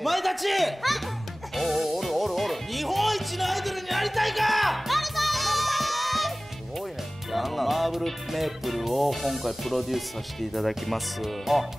お前たち！おおおるおるおる。日本一のアイドルになりたいか！すごいね。あのマーブルメープルを今回プロデュースさせていただきます。あ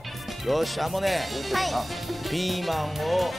よしあもねはピーマンを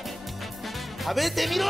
食べてみろ！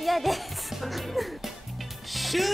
い嫌です。終了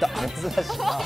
だ珍しいな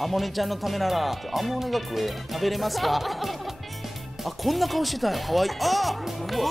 アモネちゃんのためなら。アモネが食え。食べれますか？あこんな顔してたんや。かわい。いあうわ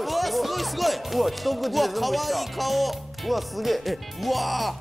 うわすごい。すごいうわ一口でうわ全部かわいい顔。うわすげえ。えうわ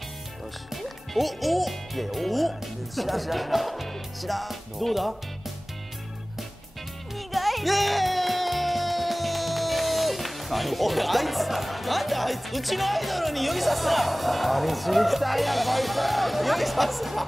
おお。いやいやお知らん。知らん。知らん。どうだ？苦い。イエーイ。おいあいつなんであいつうちのアイドルに指さすな。何しに来たんやこいつ。指さすな